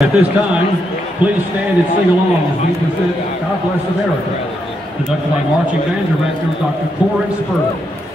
At this time, please stand and sing along as we present God Bless America, conducted by Marching Band Director Dr. Corin Spurley.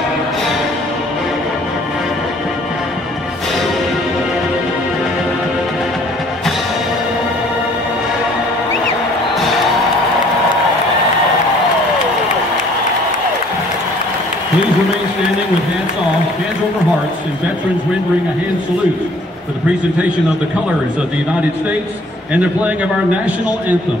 Please remain standing with hats off, hands over hearts, and veterans rendering a hand salute for the presentation of the colors of the United States and the playing of our national anthem.